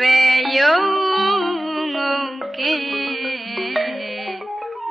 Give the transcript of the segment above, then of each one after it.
ပယ်ယုံငုံကင်း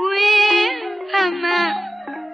ဝင်းဖမ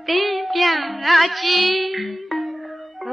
တင်းပြန်ငါချီ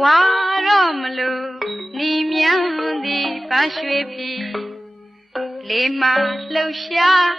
ဝါတော့မလို့နီမြန်သည်ပါရွှေဖီလေးမလှူရှား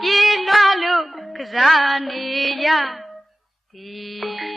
ပြေးလွှားလို့ကစားနေရသည်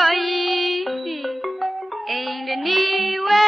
ရောဤအိမ်တနီဝဲ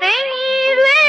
သိင်ကြီးတွေ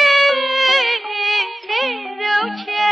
သိဆုံးချဲ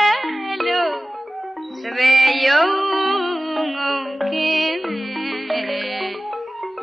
လို့စပယ်ယုံငုံကင်း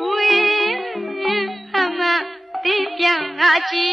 ဝင်းအမတင်းပြန်ငါချီ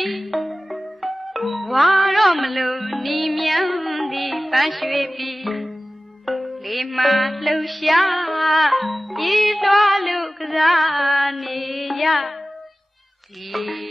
ဝါတော့မလို့နီမြန်သည်ပန်းရွှေပြီလေးမလှူရှား ပြေးသွားလို့ကစားနေရသ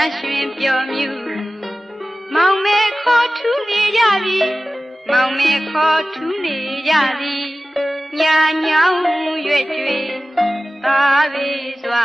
ဆန်းရွှင်ပျော်မြူမောင်မဲခေါ်ထူးနေကြသည်မောင်မဲခေါ်ထူးနေကြသည်ညာညောင်းရွက်ကြွေသာပေစွာ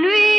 နှွေ